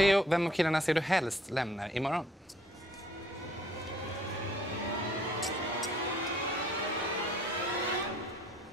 Theo, vem av killarna ser du helst lämnar imorgon?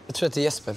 Jag tror att det är Jesper.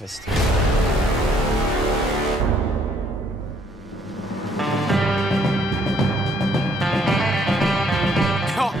Ja,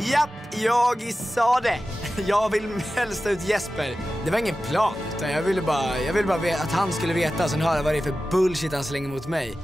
Japp, jag sa det. Jag vill helst ut Jesper. Det var ingen plan, utan jag ville bara, jag ville bara att han skulle veta och sen höra vad det är för bullshit han slänger mot mig.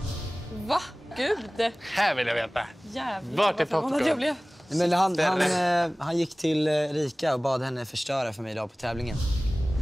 Va? Gud. Här vill jag veta. Jävlar Vart är popcorn? Men han, han, eh, han gick till eh, Rika och bad henne förstöra för mig idag på tävlingen.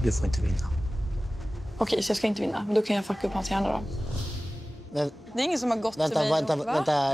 Du får inte vinna. Okej, så jag ska inte vinna. Men då kan jag fucka upp hans hjärna då. Men, Det är ingen som har gått vänta, till mig vänta. Va? vänta.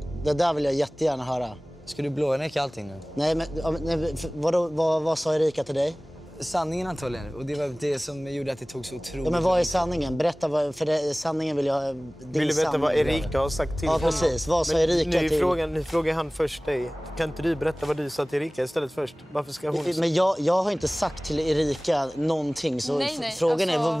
Det där vill jag jättegärna höra. Ska du blåneka allting nu? Nej, men nej, vadå, vad, vad sa Erika till dig? Sanningen antagligen. Och det var det som gjorde att det tog så otroligt Ja, men vad är sanningen? Berätta, vad, för det, sanningen vill jag... Vill du veta vad Erika har sagt till Ja, honom? precis. Vad sa Men Erika nu, till- Frågan, nu frågar han först dig. Kan inte du berätta vad du sa till Erika istället först? Varför ska hon... Men jag, jag har inte sagt till Erika någonting. Så Nej, nej, frågan är, alltså- vad-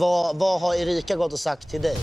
vad, vad har Erika gått och sagt till dig?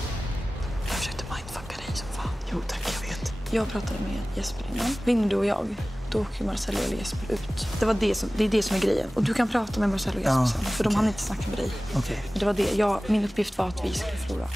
Jag försökte mindfucka dig som fan. Jo tack, jag vet. Jag pratade med Jesper innan. Vinner du och jag, då åker Marcello eller Jesper ut. Det, var det, som, det är det som är grejen. Och du kan prata med Marcello och Jesper Ja, sen, för de hann inte snacka med dig. Okej. Det var det. Jag, min uppgift var att vi skulle förlora.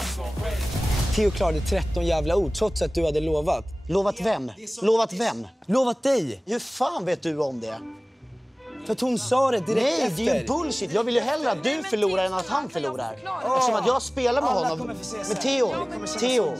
Theo klarade 13 jävla ord trots att du hade lovat. Lovat vem? Lovat vem? Lovat dig! Hur fan vet du om det? För att hon sa det direkt Nej, efter. det är ju bullshit. Jag vill ju hellre att du förlorar än att han förlorar. Eftersom att jag spelar med Alla honom. Men Theo, Theo,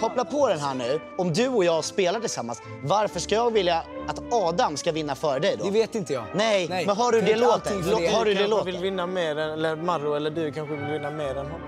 koppla på den här nu. Om du och jag spelar tillsammans, varför ska jag vilja att Adam ska vinna före dig då? Det vet inte jag. Nej, Nej. men har du Det låten? Har du det låten? vill vinna mer än, eller Marro eller du kanske vill vinna mer än honom.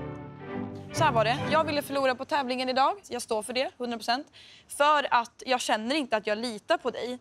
Så här var det. Jag ville förlora på tävlingen idag. Jag står för det, 100%. För att jag känner inte att jag litar på dig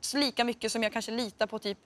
så lika mycket som jag kanske litar på typ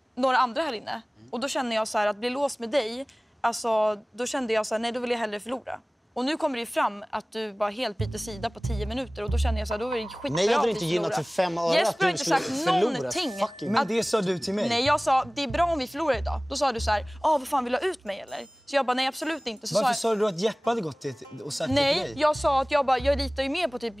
några andra här inne. Och då känner jag så här att bli låst med dig, alltså då kände jag så här, nej då vill jag hellre förlora. Och nu kommer det ju fram att du bara helt byter sida på 10 minuter och då känner jag så här, då är det skitbra Nej, jag hade inte gynnat för fem öre att Jesper du har inte sagt någonting. Fucking- Men det sa du till mig. Nej, jag sa det är bra om vi förlorar idag. Då sa du så här, ah, vad fan vill du ha ut mig eller? Så jag bara, nej absolut inte. Så Varför sa sa du då att Jeppe hade gått dit och sagt det till Nej, dig? jag sa att jag bara, jag litar ju mer på typ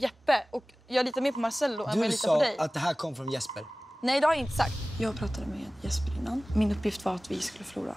Jeppe och jag litar mer på Marcello än vad jag Du litar på sa dig. att det här kom från Jesper. Nej, det har jag inte sagt. Jag pratade med Jesper innan. Min uppgift var att vi skulle förlora.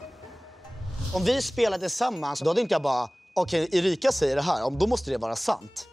Om vi spelar tillsammans, då hade inte jag bara, okej Erika säger det här, om- då måste det vara sant.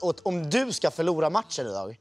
Och om du ska förlora matchen idag,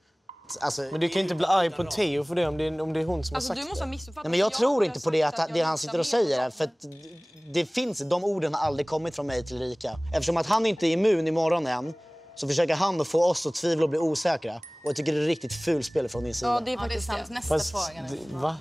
alltså, Men du kan inte bli arg på Theo för det om det är, om det är hon som Alltså har du sagt måste ha det. missuppfattat. Nej, men jag För tror inte på det, att, jag det han sitter och säger. För att det finns, de orden har aldrig kommit från mig till Erika. Eftersom att han inte är immun imorgon än så försöker han att få oss att tvivla och bli osäkra. Och jag tycker det är riktigt fult spel från din sida. Ja, det är faktiskt det. Nästa Fast, fråga det- va?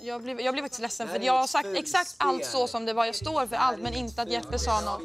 Jag blev, jag blev faktiskt ledsen för jag har sagt exakt allt så som det var. Jag står för allt men inte att Jeppe sa något.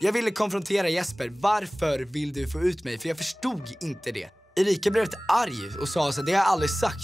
Jag ville konfrontera Jesper. Varför vill du få ut mig? För jag förstod inte det. Erika blev lite arg och sa så det har jag aldrig sagt.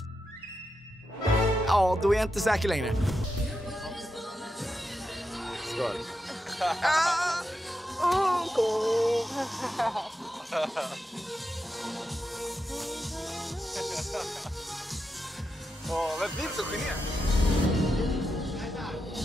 Ja, då är jag inte säker längre.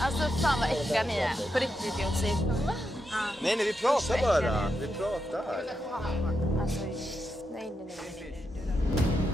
Alltså fan vad äckliga ni är. På riktigt Josef. Nej, nej, vi pratar bara. Vi pratar. Alltså, nej, nej, nej.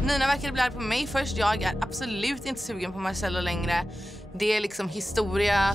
Nina verkade bli arg på mig först. Jag är absolut inte sugen på Marcello längre. Det är liksom historia.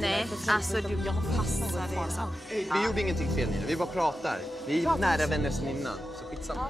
Nej, alltså du, jag passar det. Vi gjorde ingenting fel Nina, vi bara pratar. Vi är nära vänner sen innan, så skitsamma.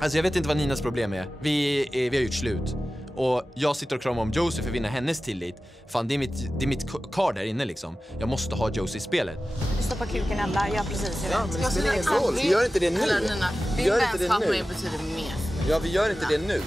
Alltså jag vet inte vad Ninas problem är. Vi, vi har gjort slut. Och jag sitter och kramar om Josie för att vinna hennes tillit. Fan, det är mitt, det är mitt kard där inne liksom. Jag måste ha Josie i spelet. Stoppa kuken Ella, gör precis hur Ja, men det spelar ingen roll, vi gör inte det nu. Nina, Vi din gör inte det vänskap nu. betyder mer. Ja, vi gör inte det nu.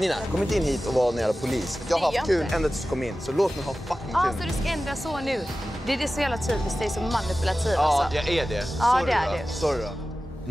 Nina, kom inte in hit och var en jävla polis. Jag har haft kul ända tills du kom in, så låt mig ha fucking Ja, kul. så du ska ändra så nu? Det är det så jävla typiskt dig som manipulativ Ja, alltså. jag är det. Ja, Sorry det är du. Sorry då.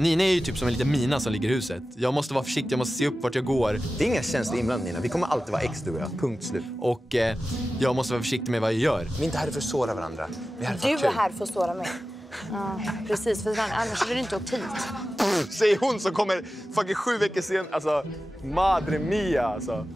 Nina är ju typ som en liten mina som ligger i huset. Jag måste vara försiktig, jag måste se upp vart jag går. Det är inga känslor inblandade Nina, vi kommer alltid vara ex du och jag. Punkt slut. Och eh, jag måste vara försiktig med vad jag gör. Vi är inte här för att såra varandra. Vi är här för Du är här för att såra mig. Ja, precis. För annars hade du inte åkt hit. Säger hon som kommer fucking sju veckor sen. Alltså, madre mia alltså.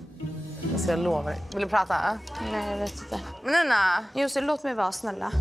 Alltså jag lovar. Vill du prata? Nej, jag vet inte. Men Anna! Jussi, låt mig vara, snälla.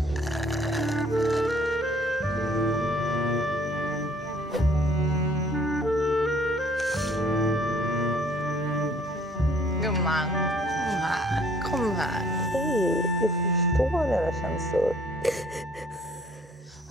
Gumman, kom här. Kom här. Hej, Jag förstår dina känslor.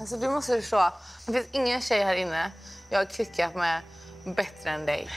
Alltså du måste förstå, det finns ingen tjej här inne jag har klickat med bättre än dig.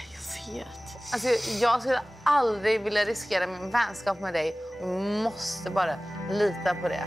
Jag vet. Alltså, jag skulle aldrig vilja riskera min vänskap med dig. Du måste bara lita på det.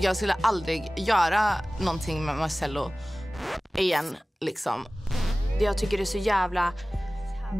Jag skulle aldrig göra någonting med Marcello igen, liksom. Jag tycker det är så jävla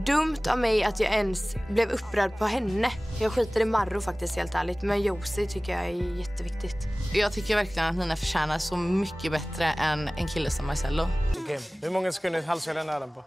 dumt av mig att jag ens blev upprörd på henne. Jag skiter i Marro faktiskt helt ärligt. Men Josie tycker jag är jätteviktigt. Jag tycker verkligen att Nina förtjänar så mycket bättre än en kille som Marcello. Okej, hur många sekunder halsar jag den på?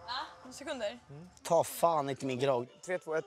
Sekunder. Ta fan inte min grogg. 3, 2, 1.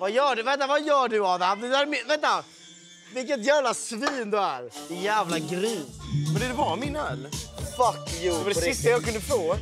Vad gör du? Vänta, vad gör du Adam? Det där är min... Vänta! Vilket jävla svin du är! Jävla gris. Men det var min öl. Fuck you! Det var det sista jag kunde få.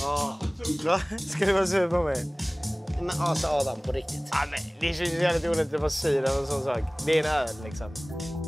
Ja. Ska du vara sur på mig? Men alltså Adam, på riktigt. Ah, nej, det känns jävligt onödigt att vara sur över en sån sak. Det är en öl liksom.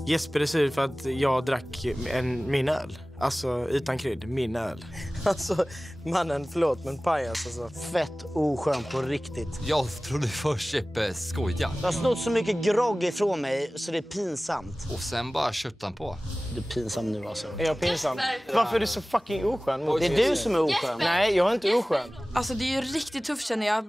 Jesper är sur för att jag drack en, min öl. Alltså utan krydd, min öl. Alltså mannen, förlåt men pajas alltså. Fett oskön på riktigt. Jag trodde först Jeppe skojade. Du har snott så mycket grogg ifrån mig så det är pinsamt. Och sen bara köpte han på. Du är pinsam nu alltså. Är jag pinsam? Varför är du så fucking oskön mot Det är du som är oskön. Nej, jag är inte oskön. Alltså det är ju riktigt tufft känner jag.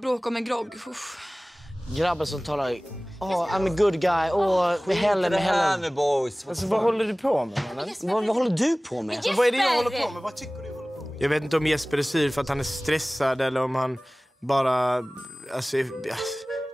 Bråka om en grogg. Uff. Grabben som talar oh, I'm a good guy, åh, oh, med Helen, med Helen. nu boys. Alltså vad håller du på med? Vad, vad håller du på med? Så vad är det jag håller på med? Vad tycker du jag håller på med? Jag vet inte om Jesper är sur för att han är stressad eller om han bara... Alltså,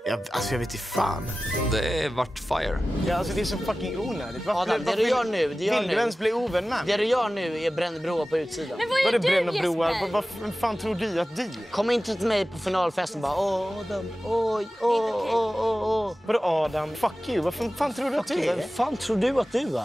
jag, alltså jag vet inte fan. Det vart fire. Ja, alltså det är så fucking onödigt. Varför, Adam, det varför du vill- gör nu, det gör Vill nu. du ens bli ovän med Det du gör nu är bränna broar på utsidan. Men vad gör du bränna Jesper? broar? Vad, vad, vem fan tror du att du är? Kom inte till mig på finalfesten och bara åh Adam, oj, åh, åh, åh, åh. Vadå Adam? Fuck you. Vad fan, tror du att du Vem är? fan tror du att du är?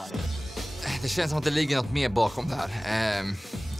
Det känns som att det ligger något mer bakom det här. Ehm,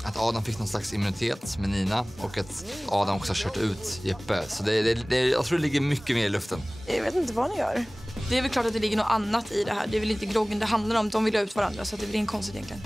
att Adam fick någon slags immunitet med Nina och att Adam också har kört ut Jeppe. Så det, det, det, jag tror det ligger mycket mer i luften. Jag vet inte vad ni gör. Det är väl klart att det ligger något annat i det här. Det är väl inte groggen det handlar om. De vill ha ut varandra så det blir inte konstigt egentligen.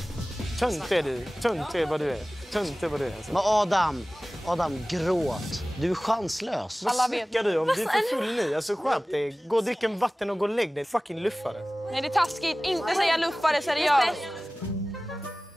Tönt är du. Tönt är vad du är. Tönt är vad du är. Alltså. Men Adam, Adam gråt. Du är chanslös. Alla Vad snackar du om? Du är för full nu. Alltså skärp dig. Gå och drick en vatten och gå och lägg dig. Fucking luffare. Nej det är taskigt. Inte säga luffare seriöst.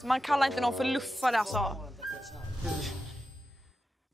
Man kallar inte någon för luffare alltså.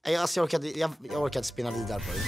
Nej, Alltså, jag, orkar, inte- jag, jag orkar inte spinna vidare på det.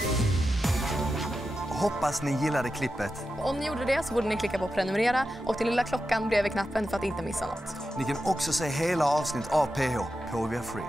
Hoppas ni gillade klippet. Om ni gjorde det så borde ni klicka på prenumerera och till lilla klockan bredvid knappen för att inte missa något. Ni kan också se hela avsnitt av PH på Via Free.